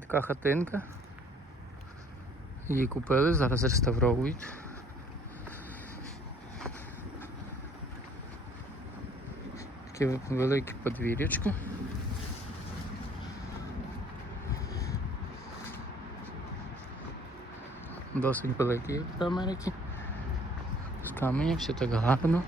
Така хатинка. Її купили, зараз реставровують. Таке велике подвір'ячко. Досить великий, як до Америки. З каменя все так гарно.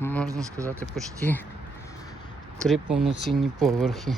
Можна сказати, почти три повноцінні поверхи.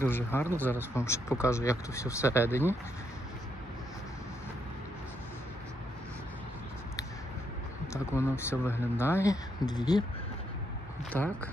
Дуже гарно, зараз вам ще покажу, як тут все всередині. Так воно все виглядає. Двір. Так.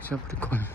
Все прикольно.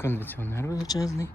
Кондиціонер величезний.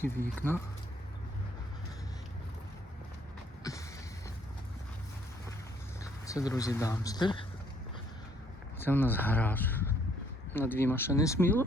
Такі вікна. Це, друзі, дамстер. Це у нас гараж. На дві машини сміло.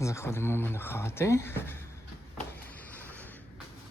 Заходимо ми до хати.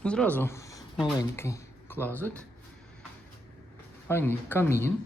Зразу маленький клозет. Файний камін.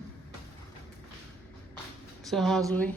Це газовий.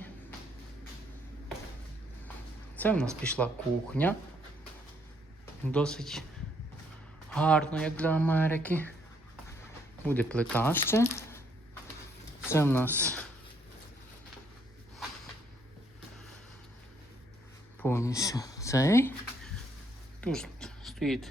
Це в нас пішла кухня. Досить гарно, як для Америки. Буде плита ще. Це в нас повністю цей. Тут стоїть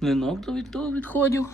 млинок до від- до відходів.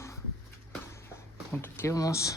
Ось таке у нас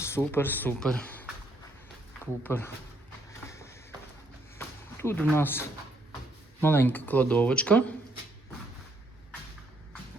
супер-супер пупер. Тут у нас маленька кладовочка.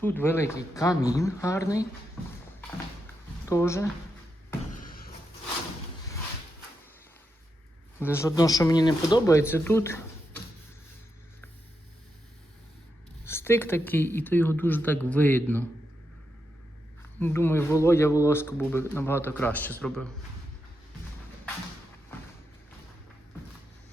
Тут великий камін гарний. Теж. Лише одно, що мені не подобається, тут стик такий, і то його дуже так видно. Думаю, Володя Волоско був би набагато краще зробив.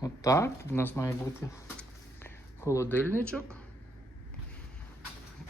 Отак. Тут у нас має бути холодильничок.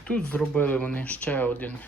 Тут зробили вони ще один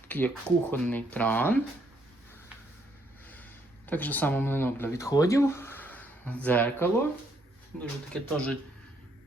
такий як кухонний кран. Так же само млинок для відходів. Дзеркало. Дуже таке теж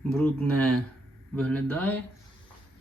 брудне виглядає.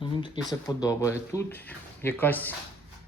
Ну, Мені таке все подобає. Тут якась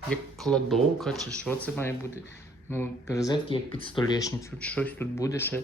як кладовка чи що це має бути. Ну, розетки як під столешницю, щось тут буде ще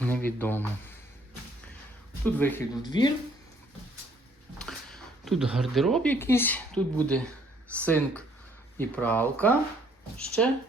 невідомо. Тут вихід у двір. Тут гардероб якийсь, тут буде синк і пралка ще.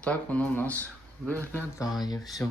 Так воно у нас виглядає все.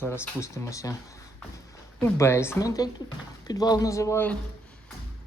Зараз спустимося у бейсмент, як тут підвал називають.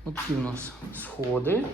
Ось такі у нас сходи.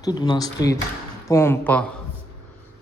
Тут у нас стоїть помпа,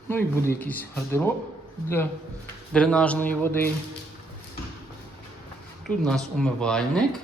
ну і буде якийсь гардероб для дренажної води. Тут у нас умивальник.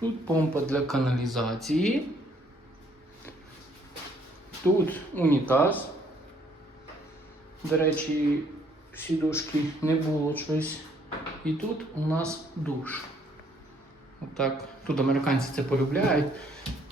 Тут помпа для каналізації. Тут унітаз. До речі, сідушки не було щось. І тут у нас душ. Отак. Тут американці це полюбляють.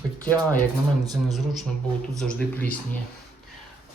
Хоча, як на мене, це незручно, бо тут завжди плісніє.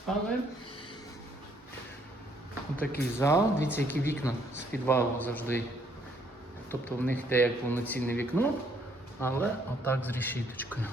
Але отакий зал. Дивіться, які вікна з підвалу завжди. Тобто в них йде як повноцінне вікно, але отак з решіточкою.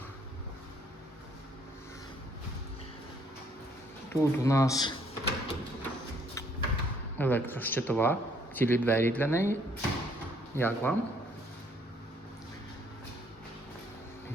Тут у нас електрощитова, цілі двері для неї. Як вам?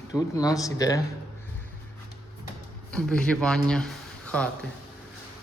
Тут у нас йде вигрівання хати,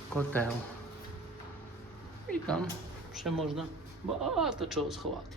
котел. І там ще можна багато чого сховати.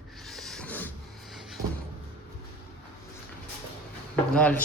Далі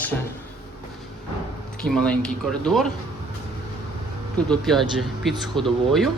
такий маленький коридор. Тут опять же під сходовою.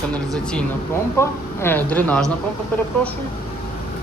Каналізаційна помпа, е, дренажна помпа, перепрошую.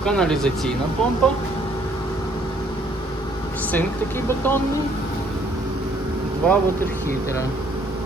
Каналізаційна помпа. Синк такий бетонний. Два вотерхітера.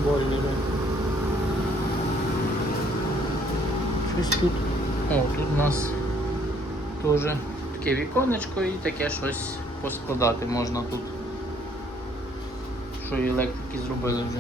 Бойлери. Щось тут. О, тут у нас теж таке віконечко і таке щось поскладати можна тут. Що і електрики зробили вже.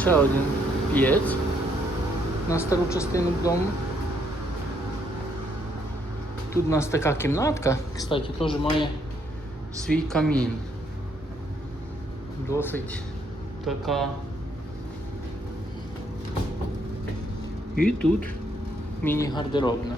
Ще один п'єць на стару частину дому. Тут у нас така кімнатка, кстати, теж має свій камін. Досить така. І тут міні-гардеробна.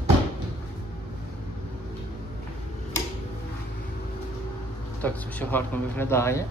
Так це все гарно виглядає.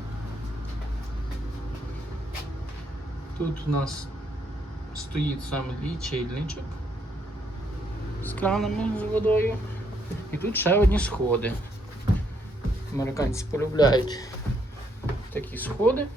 Тут у нас стоїть саме лічильничок з кранами з водою. І тут ще одні сходи. Американці полюбляють такі сходи.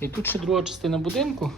І тут ще друга частина будинку.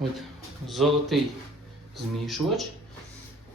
От золотий змішувач.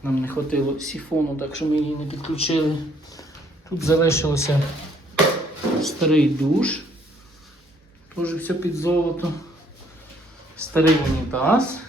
Нам не хватило сіфону, так що ми її не підключили. Тут залишилося старий душ. Теж все під золото. Старий унітаз.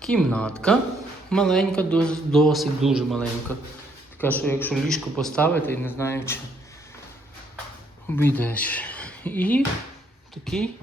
Кімнатка маленька, досить дуже маленька. Така, що якщо ліжко поставити, не знаю чи обійдеш. І такий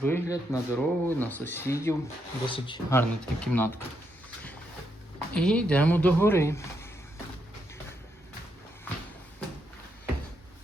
вигляд на дорогу, на сусідів. Досить гарна така кімнатка. І йдемо до гори.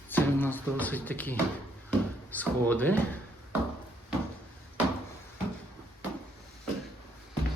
Це у нас досить такі сходи.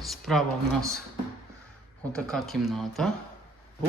Справа в нас отака кімната. О,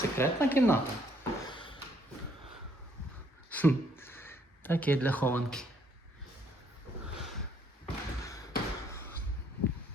секретна кімната. Хм, Таке для хованки.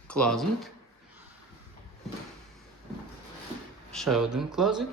Клазет. Ще один клазет.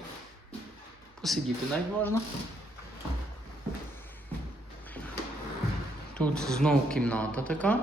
Посидіти навіть можна. Тут знову кімната така.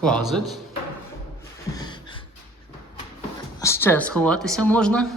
Клазет. Ще сховатися можна.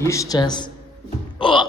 І ще. О!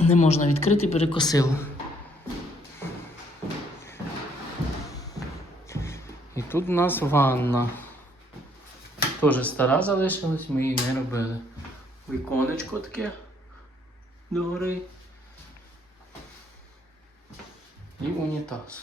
Не можна відкрити, перекосило. І тут у нас ванна. Теж стара залишилась, ми її не робили. Віконечко таке догори. І унітаз.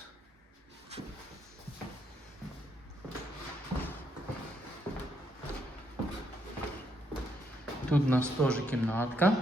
Тут у нас теж кімнатка.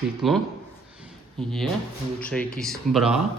Світло. Є. Тут ще якийсь бра.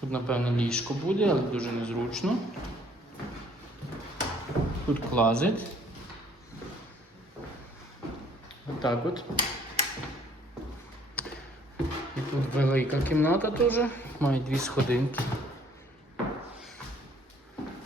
Тут, напевно, ліжко буде, але дуже незручно. Тут клазет. Отак от. Тут велика кімната теж. Має дві сходинки.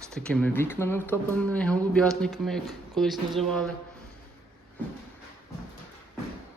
З такими вікнами втопленими голуб'ятниками, як колись називали.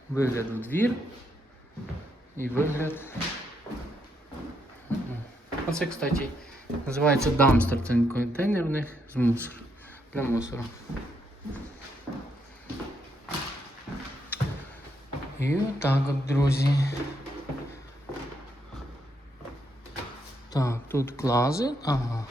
Вигляд у двір і вигляд. Оце, кстати, називається дамстер, це контейнер у них з мусору. Для мусору. І отак от, друзі. Так, тут клази, ага.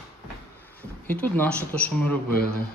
І тут наше те, що ми робили.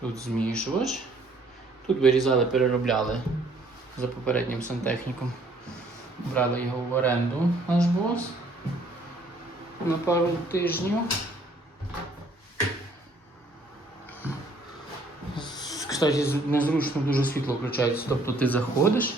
Тут змішувач. Тут вирізали, переробляли за попереднім сантехніком. Брали його в оренду наш бос на пару тижнів. Кстати, незручно дуже світло включається. Тобто ти заходиш,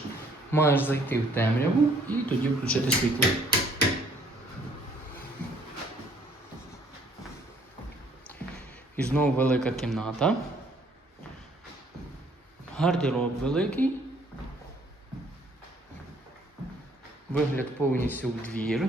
маєш зайти в темряву і тоді включити світло. І знову велика кімната. Гардероб великий. Вигляд повністю в двір.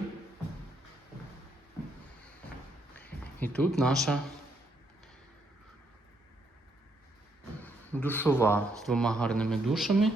І тут наша душова з двома гарними душами,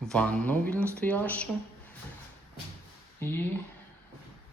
ванну вільностоящу і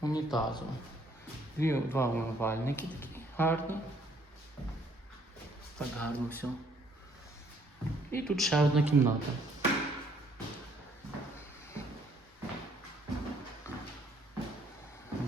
унітазом. Дві, два умивальники такі гарні. Так гарно все. І тут ще одна кімната.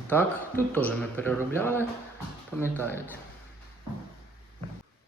Так, тут теж ми переробляли, пам'ятаєте.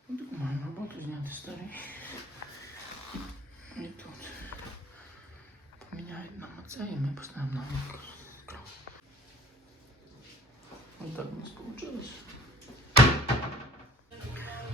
Ну, маємо роботу зняти старий. І тут. Поміняють нам оце і ми поставимо на кран. Ось так у нас вийшло.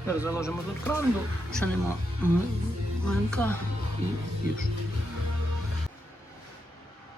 Зараз заложимо тут кран, бо ще нема ВНК і юж.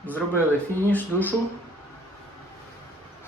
Зробили фініш душу.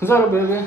Заробили.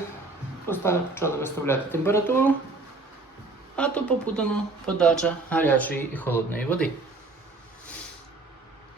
Поставили, почали виставляти температуру, а то попутано подача гарячої і холодної води.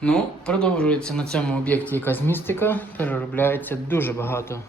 Ну, продовжується на цьому об'єкті якась містика, переробляється дуже багато.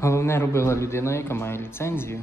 Головне робила людина, яка має ліцензію.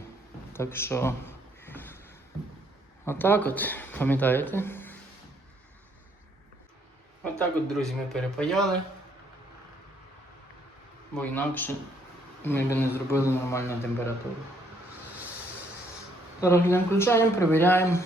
Так що. Отак от, пам'ятаєте? Отак от, друзі, ми перепаяли. Бо інакше ми б не зробили нормальну температуру. Зараз глянемо, включаємо, перевіряємо.